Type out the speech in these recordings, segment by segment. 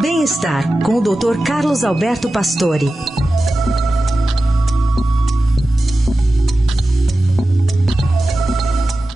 Bem-estar com o Dr. Carlos Alberto Pastore.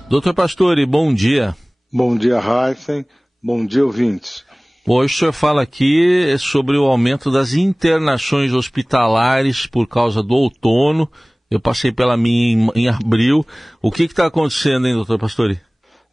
Doutor Pastore, bom dia. Bom dia, Heisen. Bom dia, ouvintes. Hoje o senhor fala aqui sobre o aumento das internações hospitalares por causa do outono. Eu passei pela minha em, em abril. O que está acontecendo, hein, doutor Pastore?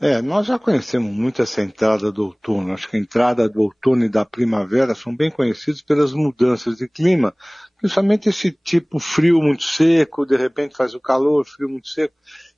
É, nós já conhecemos muito essa entrada do outono. Acho que a entrada do outono e da primavera são bem conhecidos pelas mudanças de clima, principalmente esse tipo frio muito seco, de repente faz o calor, frio muito seco.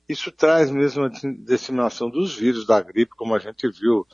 Isso traz mesmo a disseminação dos vírus da gripe, como a gente viu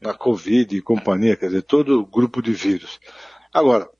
na Covid e companhia, quer dizer, todo o grupo de vírus. Agora,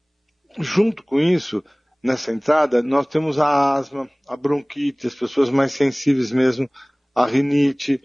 junto com isso, nessa entrada, nós temos a asma, a bronquite, as pessoas mais sensíveis mesmo à rinite,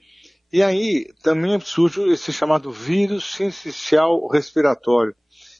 e aí também surge esse chamado vírus sincicial respiratório.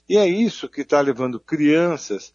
E é isso que está levando crianças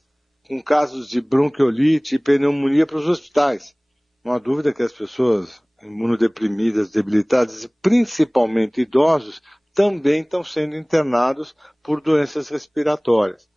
com casos de bronquiolite e pneumonia para os hospitais. Não há dúvida que as pessoas imunodeprimidas, debilitadas, principalmente idosos, também estão sendo internados por doenças respiratórias.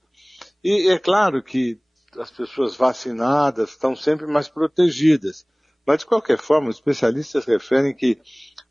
E é claro que as pessoas vacinadas estão sempre mais protegidas. Mas, de qualquer forma, os especialistas referem que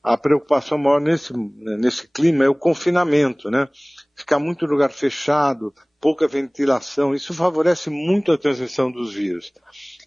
a preocupação maior nesse, nesse clima é o confinamento, né? Ficar muito lugar fechado, pouca ventilação, isso favorece muito a transmissão dos vírus.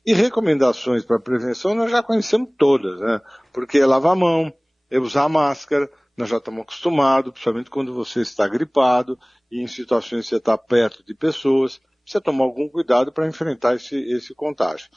E recomendações para prevenção nós já conhecemos todas, né? Porque é lavar a mão, é usar máscara, nós já estamos acostumados, principalmente quando você está gripado e em situações que você está perto de pessoas, precisa tomar algum cuidado para enfrentar esse, esse contágio.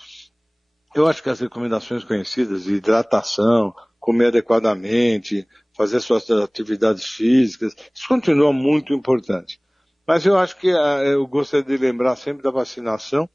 Eu acho que as recomendações conhecidas de hidratação, comer adequadamente, fazer suas atividades físicas, isso continua muito importante. Mas eu acho que uh, eu gostaria de lembrar sempre da vacinação,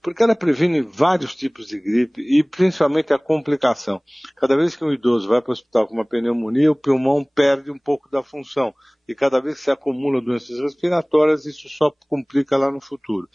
porque ela previne vários tipos de gripe e principalmente a complicação. Cada vez que um idoso vai para o hospital com uma pneumonia, o pulmão perde um pouco da função. E cada vez que se acumulam doenças respiratórias, isso só complica lá no futuro.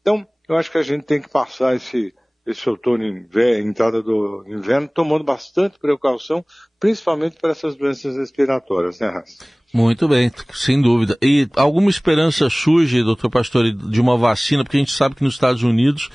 Então, eu acho que a gente tem que passar esse, esse outono entrada do inverno, tomando bastante precaução, principalmente para essas doenças respiratórias, né, Raça? Muito bem, sem dúvida. E alguma esperança surge, doutor Pastor, de uma vacina, porque a gente sabe que nos Estados Unidos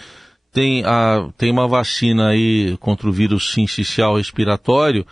tem, a, tem uma vacina aí contra o vírus sincicial respiratório,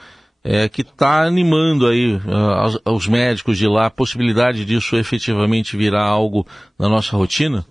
é, que está animando aí uh, os médicos de lá, a possibilidade disso efetivamente virar algo na nossa rotina?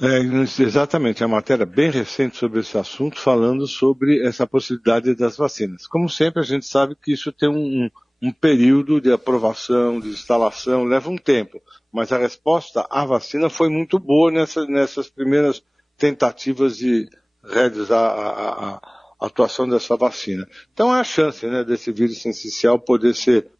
É, exatamente, a matéria bem recente sobre esse assunto, falando sobre essa possibilidade das vacinas. Como sempre, a gente sabe que isso tem um, um período de aprovação, de instalação, leva um tempo. Mas a resposta à vacina foi muito boa nessa, nessas primeiras tentativas de realizar a, a, a, atuação dessa vacina. Então é a chance né, desse vírus essencial poder ser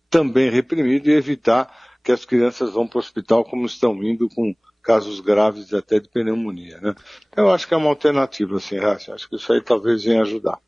também reprimido e evitar que as crianças vão para o hospital como estão indo com casos graves até de pneumonia, né? Então, eu acho que é uma alternativa, assim, Rácio. Acho que isso aí talvez venha ajudar.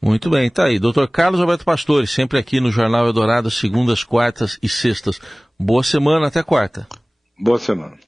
Muito bem, tá aí. Doutor Carlos Alberto Pastore, sempre aqui no Jornal Eldorado, segundas, quartas e sextas. Boa semana, até quarta. Boa semana.